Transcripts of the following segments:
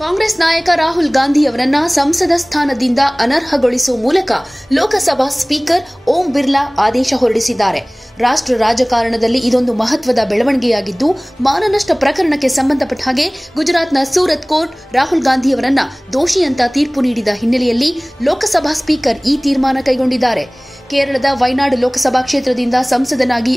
ಕಾಂಗ್ರೆಸ್ ನಾಯಕ ರಾಹುಲ್ ಗಾಂಧಿ ಅವರನ್ನ ಸಂಸದ ಸ್ಥಾನದಿಂದ ಅನರ್ಹಗೊಳಿಸುವ ಮೂಲಕ ಲೋಕಸಭಾ ಸ್ಪೀಕರ್ ಓಂ ಬಿರ್ಲಾ ಆದೇಶ ಹೊರಡಿಸಿದ್ದಾರೆ. ರಾಷ್ಟ್ರ ರಾಜಕಾರಣದಲ್ಲಿ ಇದೊಂದು ಮಹತ್ವದ ಬೆಳವಣಿಗೆಯಾಗಿದ್ದು ಮಾನನಷ್ಟ ಪ್ರಕರಣಕ್ಕೆ ಸಂಬಂಧಪಟ್ಟ ಹಾಗೆ ಗುಜರಾತ್ನ ಸೂರತ್ ಕೋರ್ಟ್ ರಾಹುಲ್ ಗಾಂಧಿ ಅವರನ್ನ ದೋಷಿ ಅಂತ ತೀರ್ಪು ನೀಡಿದ ಹಿನ್ನೆಲೆಯಲ್ಲಿ ಲೋಕಸಭಾ ಸ್ಪೀಕರ್ ಈ ತೀರ್ಮಾನ ಕೈಗೊಂಡಿದ್ದಾರೆ. ಕೇರಳದ ವೈನಾಡ್ ಲೋಕಸಭಾ ಕ್ಷೇತ್ರದಿಂದ ಸಂಸದನಾಗಿ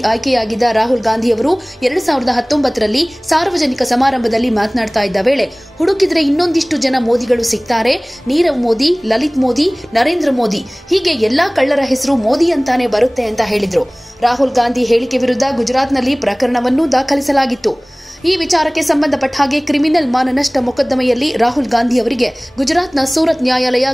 ಆಯ್ಕೆಯಾಗಿದ್ದ ರಾಹುಲ್ ಗಾಂಧಿ ಅವರು ಎರಡು ಸಾವಿರದ ಹತ್ತೊಂಬತ್ತರಲ್ಲಿ ಸಾರ್ವಜನಿಕ ಸಮಾರಂಭದಲ್ಲಿ ಮಾತನಾಡ್ತಾ ಇದ್ದ ವೇಳೆ, ಹುಡುಕಿದ್ರೆ ಇನ್ನೊಂದಿಷ್ಟು ಜನ ಮೋದಿಗಳು ಸಿಗ್ತಾರೆ. ನೀರವ್ ಮೋದಿ, ಲಲಿತ್ ಮೋದಿ, ನರೇಂದ್ರ ಮೋದಿ. ಹೀಗೆ ಎಲ್ಲಾ ಕಳ್ಳರ ಹೆಸರು ಮೋದಿ ಅಂತಾನೆ ಬರುತ್ತೆ ಅಂತ ಹೇಳಿದ್ರು. ರಾಹುಲ್ ಗಾಂಧಿ ಹೇಳಿಕೆ ವಿರುದ್ಧ ಗುಜರಾತ್ನಲ್ಲಿ ಪ್ರಕರಣವನ್ನು ದಾಖಲಿಸಲಾಗಿತ್ತು. ಈ ವಿಚಾರಕ್ಕೆ ಸಂಬಂಧಪಟ್ಟ ಹಾಗೆ ಕ್ರಿಮಿನಲ್ ಮಾನನಷ್ಟ ಮೊಕದ್ದಮೆಯಲ್ಲಿ ರಾಹುಲ್ ಗಾಂಧಿ ಅವರಿಗೆ ಗುಜರಾತ್ನ ಸೂರತ್ ನ್ಯಾಯಾಲಯ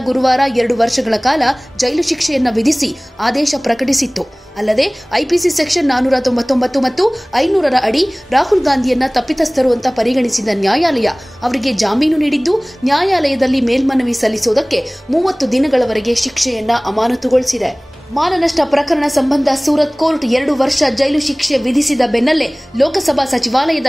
ಗುರುವಾರ ಎರಡು ವರ್ಷಗಳ ಕಾಲ ಜೈಲು ಶಿಕ್ಷೆಯನ್ನು ವಿಧಿಸಿ ಆದೇಶ ಪ್ರಕಟಿಸಿತ್ತು. ಅಲ್ಲದೆ ಐಪಿಸಿ ಸೆಕ್ಷನ್ ನಾನೂರ ತೊಂಬತ್ತೊಂಬತ್ತು ಮತ್ತು ಐನೂರರ ಅಡಿ ರಾಹುಲ್ ಗಾಂಧಿಯನ್ನ ತಪ್ಪಿತಸ್ಥರು ಅಂತ ಪರಿಗಣಿಸಿದ ನ್ಯಾಯಾಲಯ ಅವರಿಗೆ ಜಾಮೀನು ನೀಡಿದ್ದು, ನ್ಯಾಯಾಲಯದಲ್ಲಿ ಮೇಲ್ಮನವಿ ಸಲ್ಲಿಸುವುದಕ್ಕೆ ಮೂವತ್ತು ದಿನಗಳವರೆಗೆ ಶಿಕ್ಷೆಯನ್ನ ಅಮಾನತುಗೊಳಿಸಿದೆ. ಮಾನನಷ್ಟ ಪ್ರಕರಣ ಸಂಬಂಧ ಸೂರತ್ ಕೋರ್ಟ್ ಎರಡು ವರ್ಷ ಜೈಲು ಶಿಕ್ಷೆ ವಿಧಿಸಿದ ಬೆನ್ನಲ್ಲೇ ಲೋಕಸಭಾ ಸಚಿವಾಲಯದ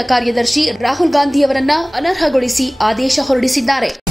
ಕಾರ್ಯದರ್ಶಿ ರಾಹುಲ್ ಗಾಂಧಿಯವರನ್ನ ಅನರ್ಹಗೊಳಿಸಿ ಆದೇಶ ಹೊರಡಿಸಿದ್ದಾರೆ.